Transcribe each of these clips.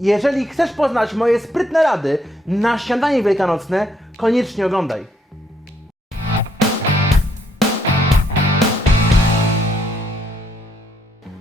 Jeżeli chcesz poznać moje sprytne rady na śniadanie wielkanocne, koniecznie oglądaj.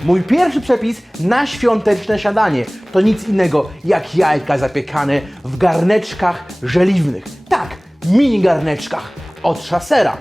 Mój pierwszy przepis na świąteczne śniadanie to nic innego jak jajka zapiekane w garneczkach żeliwnych. Tak, mini garneczkach od szasera.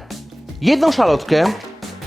Jedną szalotkę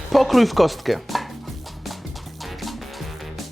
pokrój w kostkę.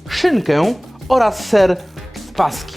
Szynkę oraz ser paski.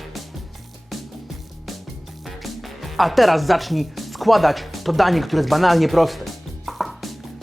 A teraz zacznij składać to danie, które jest banalnie proste.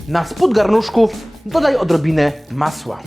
Na spód garnuszków dodaj odrobinę masła.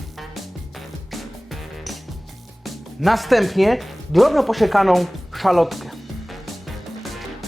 Następnie drobno posiekaną szalotkę.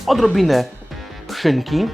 Odrobinę szynki,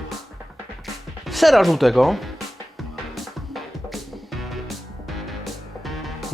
sera żółtego,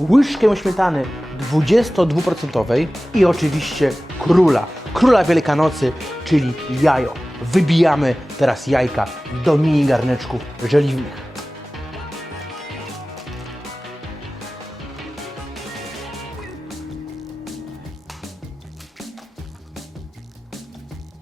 łyżkę śmietany 22% i oczywiście króla, króla Wielkanocy, czyli jajo. Wybijamy teraz jajka do mini garneczków żeliwnych.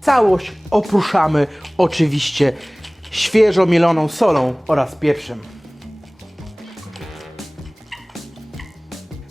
Całość oprószamy oczywiście świeżo mieloną solą oraz pieprzem.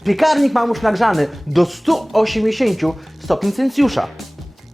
Piekarnik mam już nagrzany do 180 stopni Celsjusza.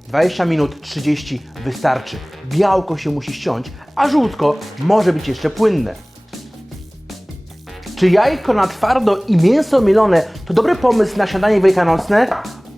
20 minut 30 wystarczy. Białko się musi ściąć, a żółtko może być jeszcze płynne. Czy jajko na twardo i mięso mielone to dobry pomysł na śniadanie wielkanocne?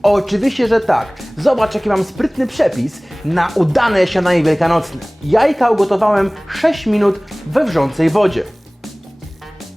Oczywiście, że tak. Zobacz, jaki mam sprytny przepis na udane śniadanie wielkanocne. Jajka ugotowałem 6 minut we wrzącej wodzie.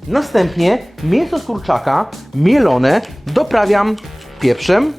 Następnie mięso z kurczaka mielone doprawiam pieprzem,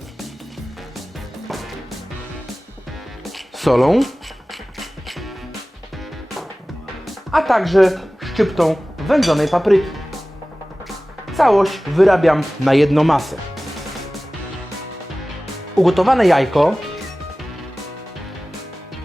solą, a także szczyptą wędzonej papryki. Całość wyrabiam na jedną masę. Ugotowane jajko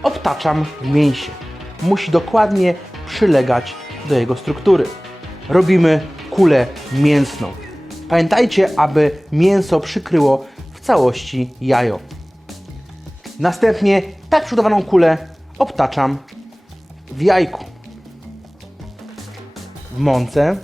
obtaczam w mięsie. Musi dokładnie przylegać do jego struktury. Robimy kulę mięsną. Pamiętajcie, aby mięso przykryło w całości jajo. Następnie tak przygotowaną kulę obtaczam w jajku. W mące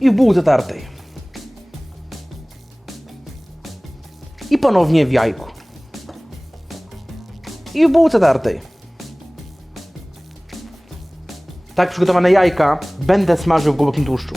i w bułce tartej. I ponownie w jajku. I w bułce tartej. Tak przygotowane jajka będę smażył w głębokim tłuszczu.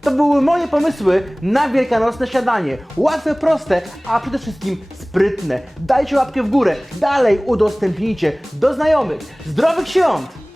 To były moje pomysły na wielkanocne śniadanie. Łatwe, proste, a przede wszystkim sprytne. Dajcie łapkę w górę, dalej udostępnijcie do znajomych. Zdrowych świąt!